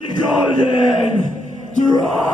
Golden Drive!